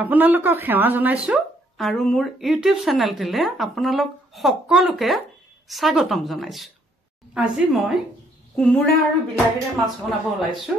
আপোনালোকক সেৱা জনাইছোঁ আৰু মোৰ ইউটিউব চেনেলটিলৈ আপোনালোক সকলোকে স্বাগতম জনাইছোঁ। আজি মই কোমোৰা আৰু বিলাহীৰে মাছ বনাব ওলাইছোঁ।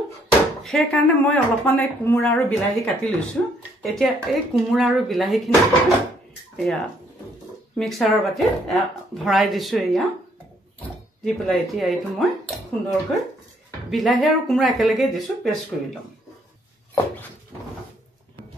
সেইকাৰণে মই অলপমান এই কোমোৰা আৰু বিলাহী কাটি লৈছোঁ। এতিয়া এই কোমোৰা আৰু বিলাহীখিনি এয়া মিক্সাৰৰ বাতিত ভৰাই দিছোঁ এয়া। দি পেলাই এতিয়া এইটো মই সুন্দৰকৈ বিলাহী আৰু কোমোৰা একেলগে দিছোঁ পেষ্ট কৰি ল'ম।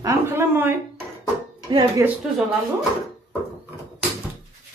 আনফালে মই। গেছটো জ্বলালোঁ।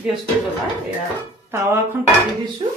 গেছটো জ্বলাই এয়া টাৱা এখন পাতি দিছোঁ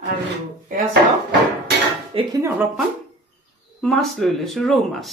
আৰু এয়া চাওক এইখিনি অলপমান মাছ লৈ লৈছোঁ ৰৌ মাছ।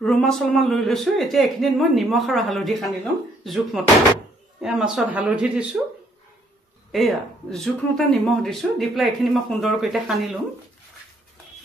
ৰৌ মাছ অলপমান লৈ লৈছোঁ। এতিয়া এইখিনিত মই নিমখ আৰু হালধি সানি ল'ম জোখমতে এয়া মাছত হালধি দিছোঁ। এয়া জোখমতে নিমখ দিছোঁ। দি পেলাই এইখিনি মই সুন্দৰকৈ এতিয়া সানি ল'ম।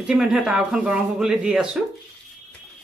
ইতিমধ্যে টাৱাখন গৰম হ'বলৈ দি আছোঁ।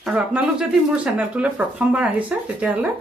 আৰু আপোনালোক যদি মোৰ চেনেলটোলৈ প্ৰথমবাৰ আহিছে তেতিয়াহ'লে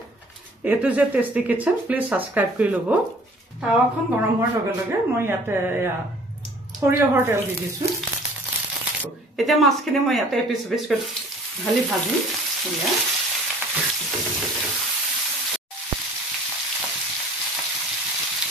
এইটো যে টেষ্টি কিটচেন প্লিজ ছাবস্ক্ৰাইব কৰি ল'ব। টাৱাখন গৰম হোৱাৰ লগে লগে মই ইয়াতে সৰিয়হৰ তেল দি দিছোঁ। এতিয়া মাছখিনি মই ইয়াতে এপিচ এপিচকৈ ঢালি ভাজিম এয়া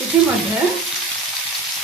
ইতিমধ্যে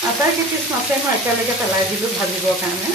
আটাইকেইপিচ মাছে মই একেলগে পেলাই দিলোঁ ভাজিবৰ কাৰণে।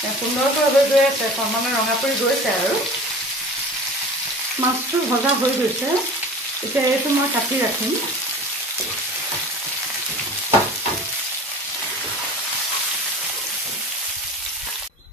সুন্দৰকৈ হৈ গৈ আছে ক্ৰমান্বয়ে ৰঙা পৰি গৈছে আৰু। মাছটো ভজা হৈ গৈছে। এতিয়া এইটো মই কাটি ৰাখিম।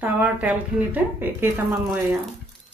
টাৱাৰ তেলখিনিতে কেইটামান মই এয়া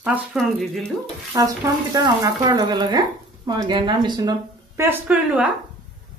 পাঁচফোৰণ দি দিলোঁ। পাঁচফোৰণকেইটা ৰঙা পোৱাৰ লগে লগে মই গ্ৰেণ্ডাৰ মেচিনত পেষ্ট কৰি লোৱা।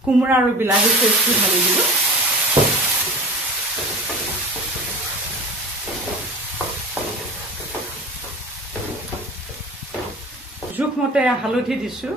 কোমোৰা আৰু বিলাহী পেষ্টটো ঢালি দিলোঁ। জোখমতে হালধি দিছোঁ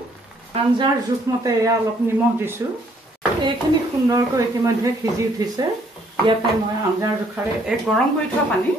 আঞ্জাৰ জোখমতে এয়া অলপ নিমখ দিছোঁ। এইখিনি সুন্দৰকৈ ইতিমধ্যে সিজি উঠিছে। ইয়াতে মই আঞ্জাৰ জোখাৰে এক গৰম কৰি থোৱা পানী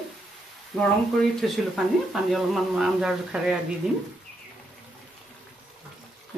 গৰম কৰি থৈছিলোঁ পানী। পানী অলপমান মই আঞ্জাৰ জোখাৰে দি দিম।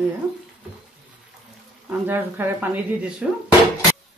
এয়া আঞ্জাৰ জোখাৰে পানী দি দিছোঁ।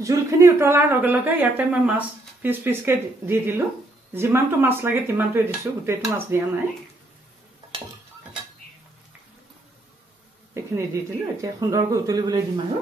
জোলখিনি উতলাৰ লগে লগে ইয়াতে মই মাছ পিচ পিচকৈ দি দিলোঁ। যিমানটো মাছ লাগে তিমানটোৱে দিছোঁ গোটেইটো মাছ দিয়া নাই। এইখিনি দি দিলোঁ এতিয়া সুন্দৰকৈ উতলিবলৈ দিম আৰু।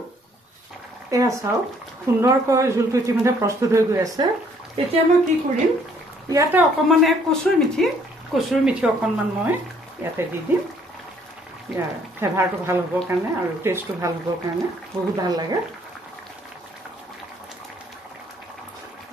এয়া চাওক সুন্দৰকৈ জোলটো ইতিমধ্যে প্ৰস্তুত হৈ গৈ আছে। এতিয়া মই কি কৰিম ইয়াতে অকণমান কচুৰ মিঠি কচুৰ মিঠি অকণমান মই ইয়াতে দি দিম। ইয়াৰ ফ্লেভাৰটো ভাল হ'বৰ কাৰণে আৰু টেষ্টটো ভাল হ'বৰ কাৰণে বহুত ভাল লাগে।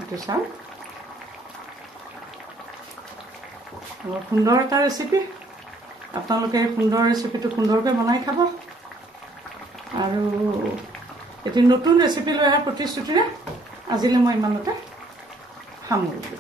এইটো চাওক। সুন্দৰ এটা ৰেচিপি আপোনালোকে সুন্দৰ ৰেচিপিটো সুন্দৰকৈ বনাই খাব। আৰু এটি নতুন ৰেচিপি লৈ অহাৰ প্ৰতিশ্ৰুতিৰে আজিলৈ মই ইমানতে সামৰিছোঁ